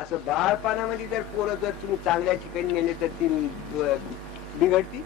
असं बाळपणामध्ये जर पोरं जर तुम्ही चांगल्या ठिकाणी नेले तर ती बिघडती?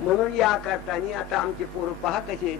म्हणून या करताना आता आमचे पोरं पहा कसे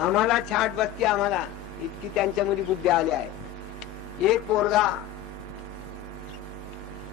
आम्हाला छाट बसते आम्हाला इतकी त्यांच्यामध्ये बुद्धी आली आहे. एक पोरगा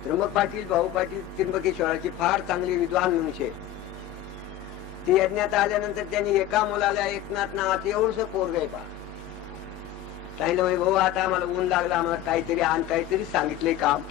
त्र्यंबक पाटील भाऊ पाटील त्र्यंबकेश्वराचे फार चांगले विद्वान मनुष्य ते यज्ञात आल्यानंतर त्यांनी एका मुलाला एकनाथ नावाचं एवढस पोरग आहे सांगितलं "होय भाऊ आता आम्हाला ऊन लागलं आम्हाला काहीतरी आण काहीतरी सांगितलंय काम.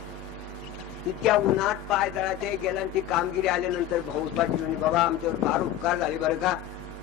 इतक्या उन्हात पाय जळाचे गेला ती कामगिरी आल्यानंतर भाऊ पाटील म्हणे बाबा आमच्यावर फार उपकार झाले बरं का?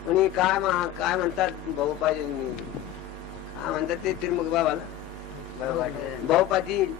म्हणे काय काय म्हणतात भाऊ पाटील काय म्हणतात ते त्रिमुख बाबाला? भाऊ पाटील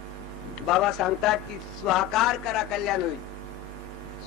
बाबा सांगतात की स्वाकार करा कल्याण होईल.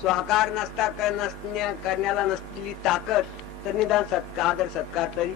स्वाकार नसता करण्याला नसलेली ताकद तर निदान सत्कार आदर सत्कार तरी.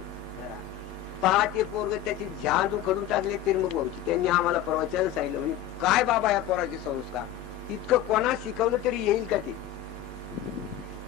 पहाटे पोरग त्याची ध्यान उखडून टाकले तिरमुख भाऊची त्यांनी आम्हाला प्रवचन सांगितलं. म्हणजे काय बाबा या पोराचे संस्कार? इतकं कोणा शिकवलं तरी येईल का ते?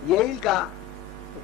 येईल का?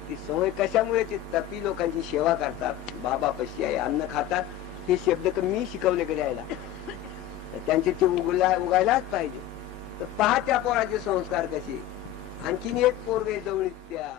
ती सवय कशामुळे ते तपी लोकांची सेवा करतात? बाबा पशी आहे? अन्न खातात? हे शब्द मी शिकवले कडे यायला तर त्यांचे ते उगला उगायलाच पाहिजे. तर पहा त्या पोराचे संस्कार कसे? आणखीन एक पोरगे जवळ त्या